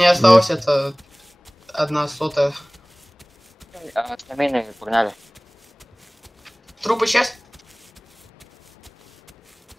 Не осталось это одна сотая. А, Остальные погнали. Труп исчез?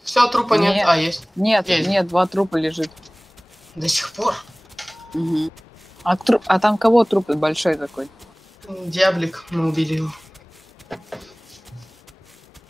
Все, трупа нет. Нет. А, есть. Нет, Есть. нет, два трупа лежит. До сих пор. Мгм. А, тру- а там кого труп большой такой? Диаблик, мы убили его.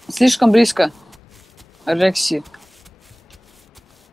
Слишком близко. Рекси.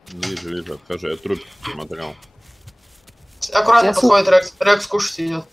Вижу, вижу, отхожу. Я труп смотрел. Аккуратно слу- подходит Рекс. Рекс кушать идет.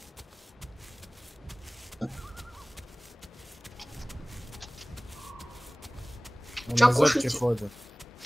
Он на зетке кушаете? ходит.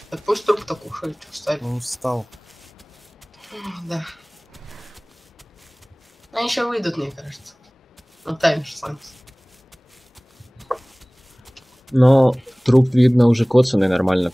Так пусть труп-то кушает, что ставить. Он устал. Да. Они еще выйдут, мне кажется. Ну, таймер сам. Но труп видно уже коцанный нормально,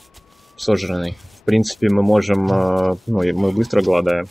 сожранный. В принципе, мы можем, э, ну, и мы быстро голодаем.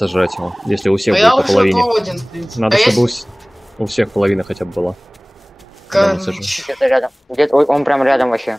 Сожрать его, если у всех А будет по половине. голоден. Надо, а чтобы у, есть у всех половина хотя бы была. Карнич? Где-то рядом. Где-то ой, он прям рядом вообще.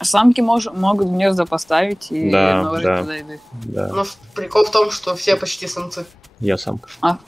Самки мож- могут гнезда поставить и Да, ножи да. туда идут. Да, Ну, в- прикол в том, что все почти самцы. я сам. А,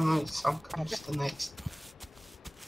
ну и сам Карнич становится.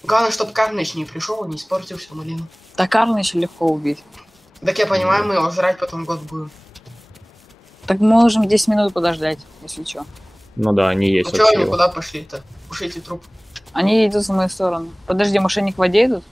Главное, чтобы Карнич не пришел и не испортил всю малину. Так Карныча легко убить. Так я понимаю, мы его жрать потом год будем. Так мы можем 10 минут подождать, если что. Ну да, они есть Ну вообще. они куда пошли-то? Кушайте труп. Они идут в мою сторону. Подожди, мошенник в воде идут?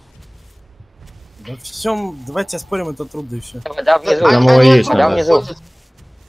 Да всем, давайте оспорим этот труд, да и все. Вода внизу. Там они его есть надо. внизу. уходят.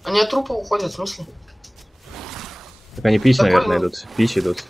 Они от трупа уходят, в смысле? Так они пись, наверное, идут. Пись идут.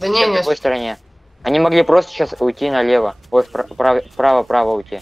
Да не, в не, другой стороне. Они могли просто сейчас уйти налево. Прав- вправо-право уйти.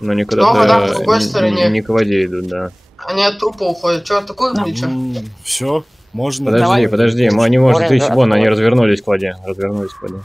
Но не куда-то... Но вода в другой не- стороне. Не к воде идут, да. Они от трупа уходят. Чё, атакуем или чё? Все, можно. Подожди, Давай. подожди, мы, они, может, Можно идти, вон, они развернулись к воде. Развернулись к воде.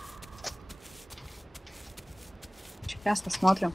Сейчас посмотрим.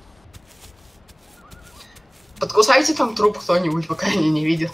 Подкусайте там труп кто-нибудь, пока они не видят.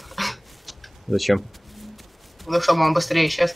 Зачем? Ну, чтобы он быстрее исчез.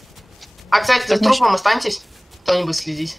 А, кстати, за трупом останьтесь. Кто-нибудь следить.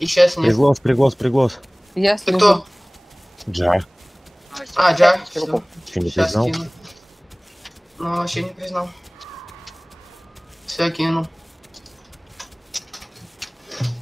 Исчез, нет. Приглас, приглас, приглас. Я Ты слежу. кто? Джа. А, Джа. Что, не Сейчас признал? кину. Ну, вообще не признал. Все, кину.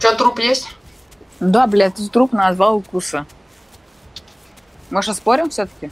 Че, труп есть? Да, блядь, тут труп на два укуса. Может, спорим все-таки?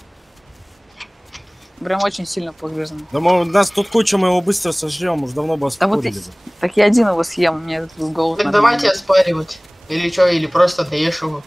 Прям очень сильно погрызано. Да мы, у нас тут куча, мы его быстро сожрем, уж давно бы Да вот оспорили. бы. Так я один его съем, мне тут голод Так нормальный. давайте оспаривать. Или что, или просто доешь его.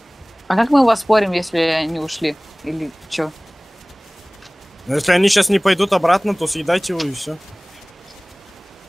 А как мы его спорим, если они ушли? Или что? Но если они сейчас не пойдут обратно, то съедайте его и все.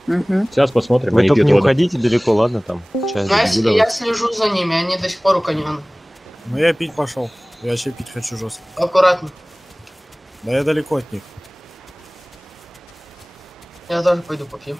Угу. Сейчас посмотрим, Вы они только не воду. уходите далеко, ладно там? Ну, давай. я слежу за ними, они до сих пор у каньона. Ну я пить пошел. Я вообще пить хочу жестко. Аккуратно. Да я далеко от них. Я тоже пойду попью.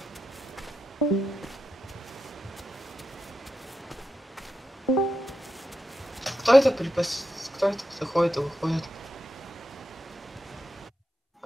Кто это припас? Кто это заходит и выходит?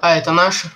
А, это наши.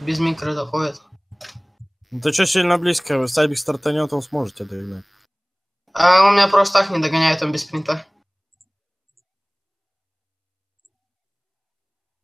Без микро заходят. Ну ты что сильно близко, Сабик стартанет, он сможете догнать. А он меня просто так не догоняет, он без спринта.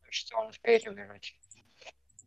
Что он успеет убежать?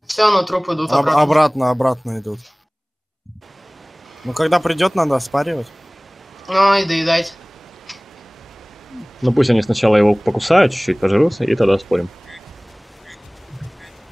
Все, ну трупы идут Об- обратно. обратно, обратно идут. Ну когда придет, надо оспаривать. Ну и доедать. Ну пусть они сначала его покусают, чуть-чуть пожрутся, и тогда спорим.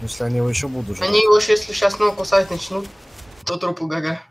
Если они его еще будут жрать. Они его, ж если сейчас ну кусать начнут, то трупу гага.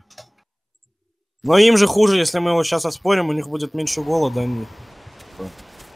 Но им же хуже, если мы его сейчас оспорим, у них будет меньше голода. Они...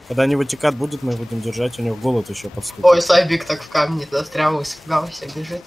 Когда они вытекать будут, мы будем держать, у них голод еще подступит. Ой, Сайбик так в камне застрял, испугался, бежит.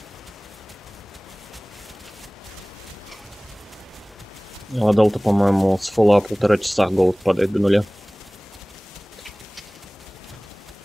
Ладал-то, по-моему, с фола полтора часа голод падает до нуля.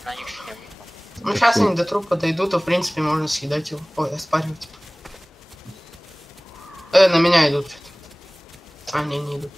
На них что ли? Ну сейчас они до трупа дойдут, то в принципе можно съедать его. Ой, оспаривать. Э, на меня идут. А, не, не идут.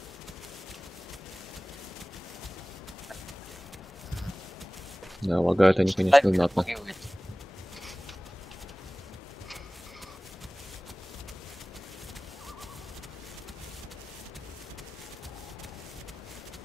Да, лагают они, конечно, знатно. убивает.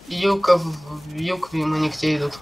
Юка в, в юг мимо нигде идут.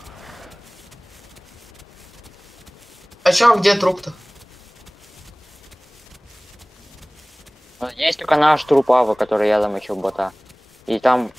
А чё, где труп-то? есть только наш труп Ава, который я замочил бота. И там...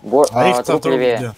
Бо... А а, их труп там левее. где?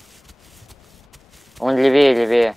Он левее, левее.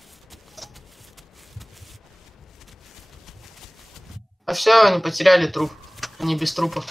А все, они потеряли труп. Они без трупа.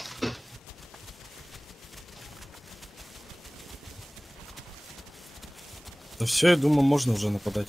Да все, я думаю, можно уже нападать.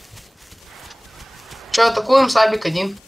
Че, атакуем Сабик один.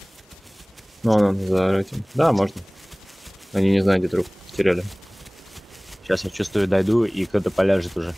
Ну, он, за этим. Да, можно. Они не знают, где труп потеряли. Сейчас я чувствую, дойду, и кто-то поляжет уже.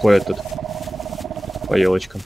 Ходят тут по елочкам.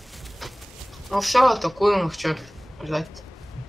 Ну все, атакуем их, че ждать.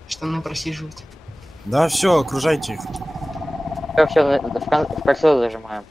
Штаны просиживать. Да, все, окружайте их. Все, все, в, в кольцо зажимаем.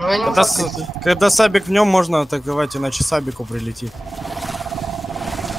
Ну я не Когда, могу с- отойти. когда Сабик в нем можно атаковать, иначе Сабику прилетит.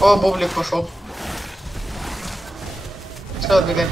О, Бублик пошел. Все, отбегай.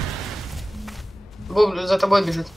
Бублик за тобой бежит.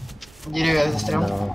Деревья застрял. Да.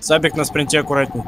Сабик на спринте аккуратней.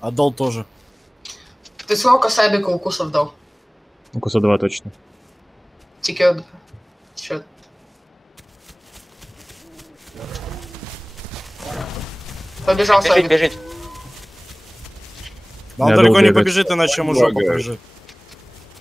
А Дол тоже. Ты сколько Сабика укусов дал? Укуса два точно. Тикет. Чё? Побежал Бежит, Сабик. бежит. Да он Я далеко не побежит, иначе ему жопа побежит.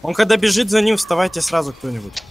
Он когда бежит за ним, вставайте сразу кто-нибудь.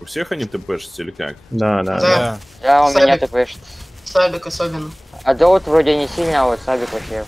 У всех они ТПшатся или как? Да, да. Да. да. Да. Да, у меня Сабик. ТПшит. Сабик особенно. А Доут вроде не сильно, а вот Сабик вообще.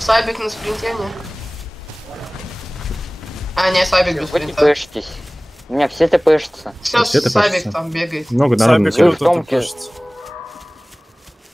Сабик на спринте, не? А, не, Сабик без Вы спринта. ТПшитесь. У меня все ТПшатся. Все, Все Сабик там бегает. Много народу. Сабик Вы в Томке. пишется.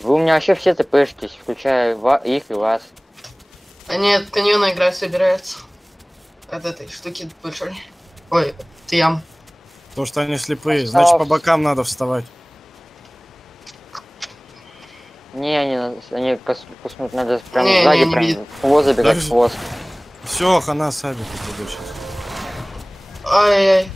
Вы у меня вообще все ТПшитесь, включая их и вас. Они от каньона играть собираются. От этой штуки большой. Ой, ты ям. Потому что они слепые. Значит, по бокам надо вставать. Не, они, они куснуть надо прям Не, не, сзади, не прям видит. в хвост забегать, в хвост. Все, хана Сабику будет сейчас. Ай-яй.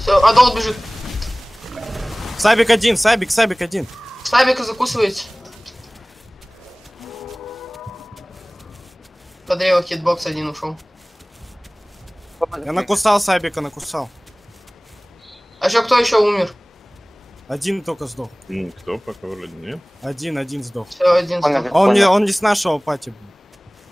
Все, Адол бежит. Сабик один, Сабик, Сабик один. Сабика закусываете. По древу хитбокс один ушел. Я накусал Сабика, накусал. А что, кто еще умер? Один только сдох. Никто пока вроде нет. Один, один сдох. Все, один сдох. А он не, он не с нашего пати. был.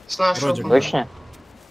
С нашего. вроде. Точно?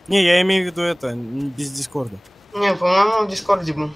Не, я имею в виду это, без дискорда. Не, по-моему, в Дискорде был.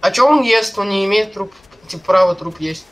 А чё он ест? Он не имеет труп. Типа, право труп есть.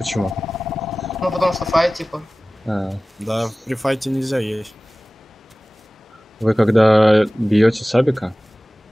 Почему? Ну, потому что файт, типа. А, Да, при файте нельзя есть. Вы когда бьете Сабика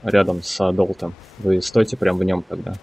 рядом с Адолтом, вы стойте прям в нем тогда.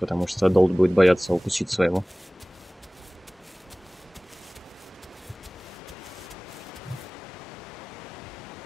Потому что Адолт будет бояться укусить своего.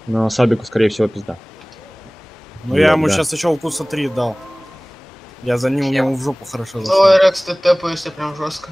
Но Сабику, скорее всего, пизда. Но я Да, ему да. сейчас еще укуса 3 дал. Я за ним ему в жопу хорошо зашел. Рекс, ты тэпаешься прям жестко.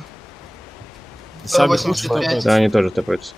Сабик 85. лучше Да, они тоже тэпаются.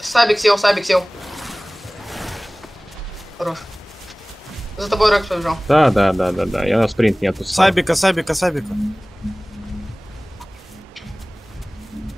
Сабик сел, Сабик сел. Хорош. За тобой Рекс побежал. Да, да, да, да, да. Я на спринт не отпускал. Сабика, Сабика, Сабика.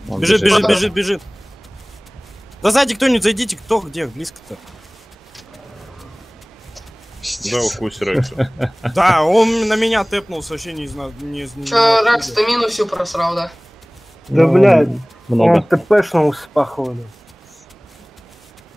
Он Бежит, бежит, бежит, бежит. Да сзади кто-нибудь зайдите, кто где, близко-то. Да, укусь Рекса. Да, он на меня тэпнулся, вообще не знаю. Чё, не- Рекс стамину всю просрал, да? Да, Ну, блядь, он Много. ТПшнулся, походу.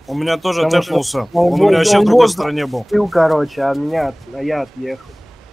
У меня тоже Потому тэпнулся. он Он у меня вообще в он другой стороне был. Пил, короче, а меня, а я отъехал.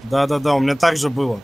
Да-да-да, у меня так же было.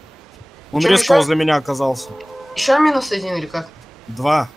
Он резко Миша? возле меня оказался. Еще минус один или как? Два.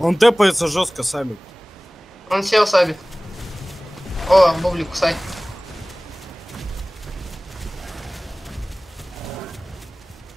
Он тэпается жестко, Сабик. Он сел, Сабик. О, Бублик, кусай.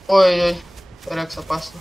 Ой-ой, Рекс опасно.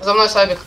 За мной Сабик.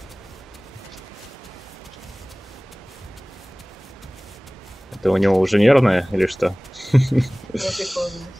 Это у него уже нервное или что? Я фиг его знает.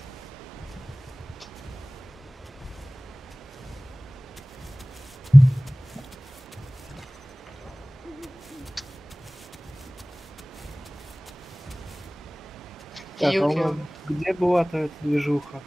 Так, а у где была-то эта движуха?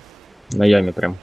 На яме прям.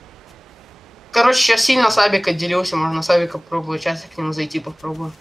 Короче, сейчас сильно Сабик отделился, можно Сабика попробовать, сейчас я к нему зайти попробую.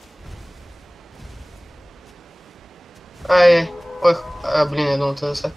Ай, ой, а, блин, я думал, ты Сабик.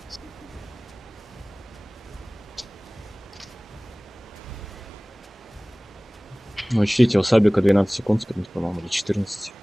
Ну, учтите, у Сабика 12 секунд спринт, по-моему, или 14.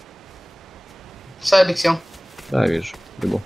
Сабик сел. Да, вижу. Бегу.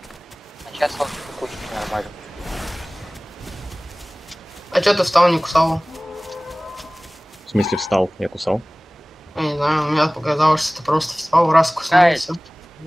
Сейчас он кучу нормально. А чё ты встал, не кусал? В смысле встал? Я кусал? Я не знаю, мне показалось, что ты просто встал, раз куснул и Ай. всё.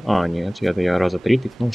А, нет, я, я раза три тыкнул.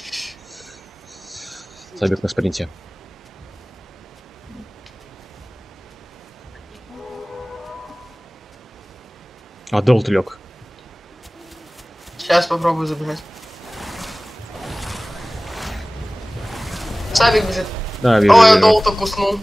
Сабик на спринте. А Долт лег. Сейчас попробую забежать. Сабик бежит. Да, вижу, Ой, я вижу. долго куснул.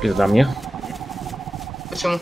Пизда мне. Почему?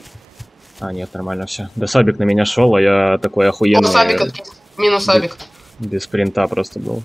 А, нет, нормально все. Да Сабик на меня шел, а я такой охуенный. Сабик откинь. Минус Сабик. Без спринта просто был.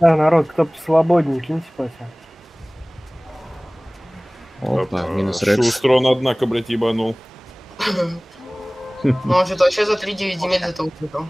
Да, народ, кто посвободнее, киньте пати. Опа, Опа, минус Рекс. Шустрон, однако, блядь, ебанул. Ну, он что-то вообще за 3-9 земель за того выбрал.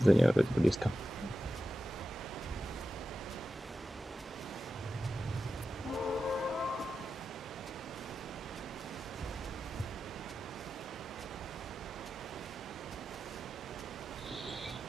Да нет, вроде близко.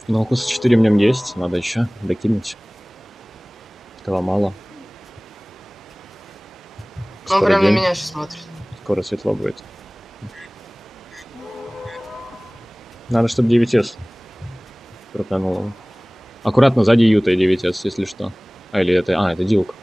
Ну, укуса 4 в нем есть, надо еще докинуть. Этого мало. Он Ну, прям на меня сейчас смотрит. скоро светло будет. Надо, чтобы 9S крутанул его. Аккуратно сзади Юта и 9S, если что. А, или это... А, это Дилк.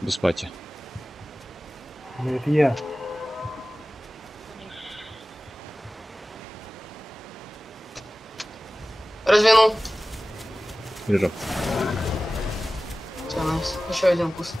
Без пати. Да это я. Развернул. Вижу. Все, найс. Еще один вкус.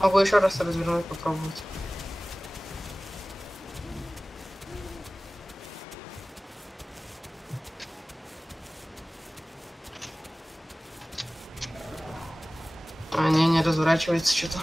Могу еще раз развернуть, попробовать. А, не, не разворачивается что-то.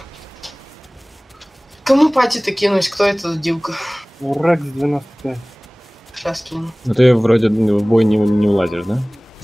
Кому пати-то кинуть? Кто это Дилка? Рекс 95. Сейчас кину. Ну ты вроде в бой не, не влазишь, да?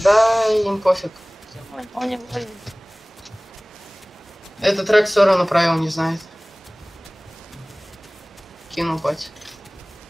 Да, им пофиг. Он не влазит. Этот трек все равно правил не знает. Кинул пати.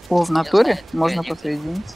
О, в натуре знаю, можно я не- подсоединиться.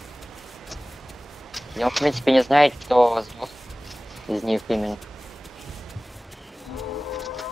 Он, в принципе, не знает, кто из них именно.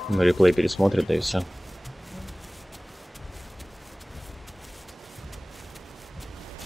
Ну, реплей пересмотрит, да и все.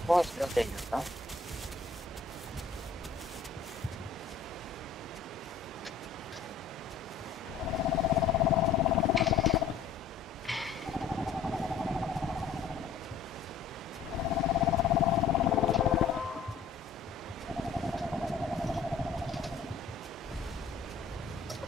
Он стратегия, да?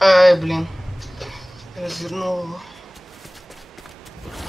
Ай, блин. Развернул его.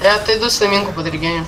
Я отойду стаминку под регеню.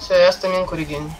Все, я стаминку регеню.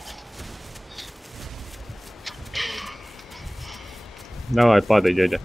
Давай, падай, дядя.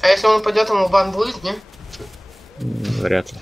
А если он упадет, ему бан будет, не? Вряд ли.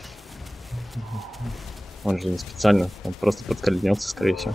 Он же не специально, он просто подкольнется, скорее всего.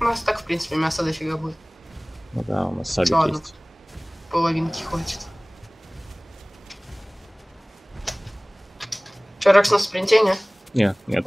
У нас так, в принципе, мяса дофига будет. Ну да, у нас сабик Ладно. есть. Половинки хватит. Че, Рекс на спринте, не? Нет, нет.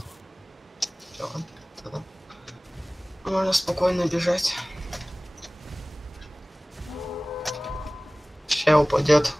Тогда. Можно спокойно бежать. Сейчас упадет.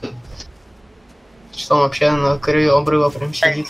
Что он вообще на краю обрыва прям сидит.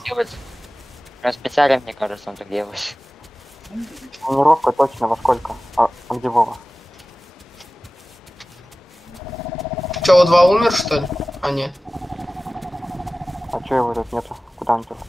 Специально, мне кажется, он так делает. Тренировка точно во сколько? А, а где Вова? Че, у два умер, что ли? А, нет. А чё его тут нету? Куда он делся?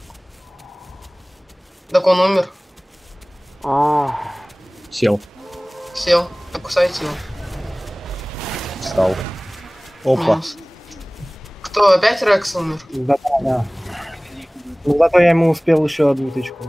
Так он умер. А, Сел. Сел. Кусайте его. Встал. Опа. Минус. Кто, опять Рекс умер? Да, да, да. Ну зато я ему успел еще одну тычку.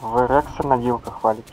вы Рекса на вилках хвалите.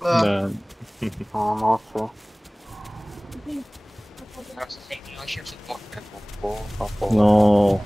Да. Да. А, молодцы. Но...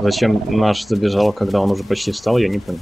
Зачем наш забежал, когда он уже почти встал, я не понял.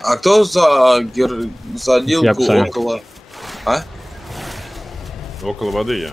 А кто за, гер... за Кусаев. около... Около воды я.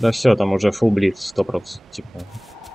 Да все, там уже full блиц, 100%. Типа,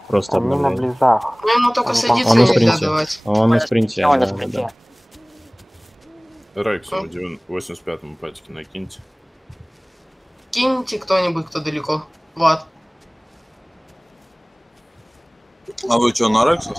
просто Они на обновление. близах. Ну, ему только Он садиться на нельзя спринте. давать. А Он на спринте, Он на да, да, спринте. да. Рексу 85-му патике накиньте. Киньте кто-нибудь, кто далеко. Влад. А вы что, на Рексах?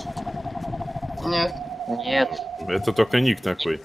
Нет. Нет. Это только ник такой.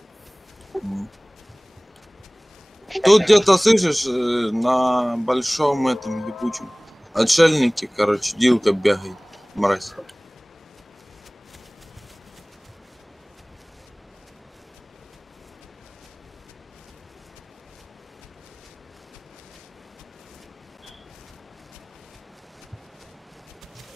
Тут где-то, слышишь, э, на большом этом липучем отшельнике, короче, дилка бегает. Мразь.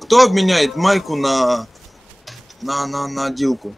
Кто обменяет майку на на на на дилку?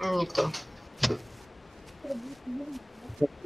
Никто.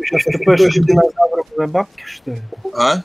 Ты сейчас ТПшишь динозавров за бабки, что ли? А?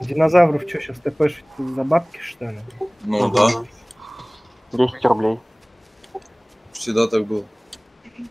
Динозавров что, сейчас ТПшить за бабки, что ли? Ну да, 10 рублей. всегда так было.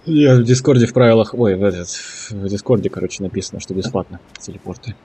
Я в Дискорде в правилах, ой, в этот, в Дискорде, короче, написано, что бесплатно телепорты.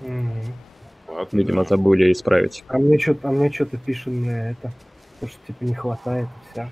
Ладно. Видимо, забыли исправить. А мне что-то, а мне что-то пишет на это. То, что типа не хватает и вся.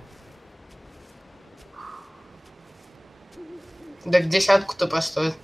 Так десятку ТП стоит.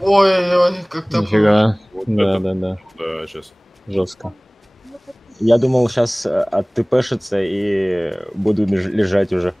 Ой-ой-ой, как там. Нифига. Вот Да, это, да, да. да, сейчас. Жестко. Я думал, сейчас оттпшится и буду леж- лежать уже.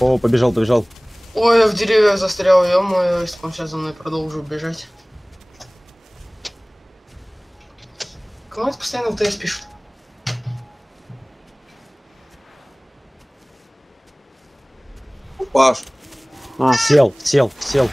О, побежал, побежал. Ой, я в деревьях застрял, ё-моё, если он сейчас за мной продолжил бежать. Это постоянно в ТС пишут? Паш, Сел, сел, сел.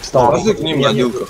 Встал. пошли к ним на дилках.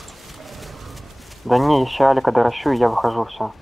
Да не, еще Алика доращу, и я выхожу, все.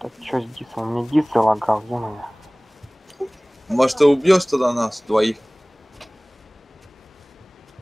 Так что с Дисом? У меня Дис залагал, ё Может, ты убьешь тогда нас двоих?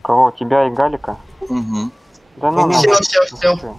Кого? Тебя и Галика? Угу. Да ну, ну, не всё. хочу.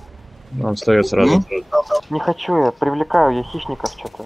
Он встает сразу. Не хочу я, привлекаю я хищников что-то.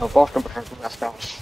Упал, чтобы не осталось.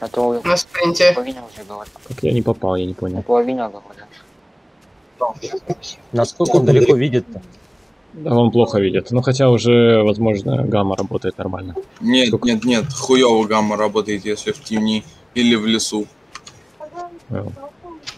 А то На спринте. Как я не попал, я не понял. Половина да. Насколько он далеко видит-то? Да, он плохо видит. Ну, хотя уже, возможно, гамма работает нормально. Нет, Сколько? нет, нет, хуёво гамма работает, если в тени или в лесу. Ну,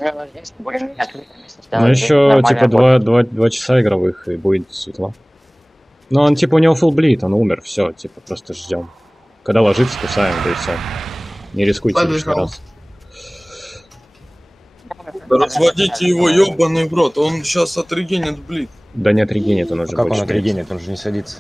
Ну. Ну, еще, типа, два, два, два часа игровых, и будет светло. Но он, типа, у него full bleed, он умер, все, типа, просто ждем. Когда ложится, кусаем, да и все. Не рискуйте лишний Побежал. раз. Разводите его, ёбаный в рот, он сейчас отрегенит, блин. Да не отрегенит он уже А как он отрегенит? Он же не садится.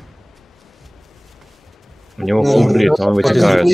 У него full bleed, он вытекает.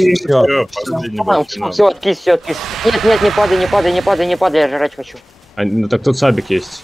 Все, откис, все, откис. Нет, нет, не падай, не падай, не падай, не падай, я жрать хочу. А, ну так тут сабик есть.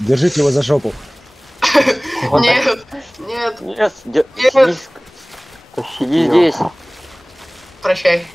держите его за жопу. Нет, нет, Нет, Нет. сиди, здесь. прощай.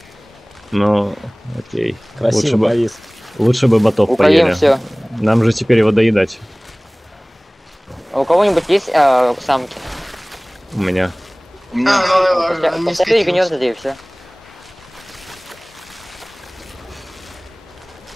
Ну, окей. Лучше бы, лучше бы ботов Укроем поели. все. Нам же теперь его доедать. А у кого-нибудь есть э, самки? У меня. У меня А, ну, Поставь не поставь скатился. гнезда и все.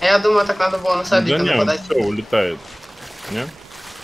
Я думаю, так надо было на Да сабика не, он нападать. все, улетает. Не?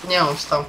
Не, он встал.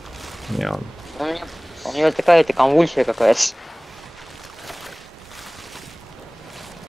Не, он- У меня, у него такая-то конвульсия какая-то.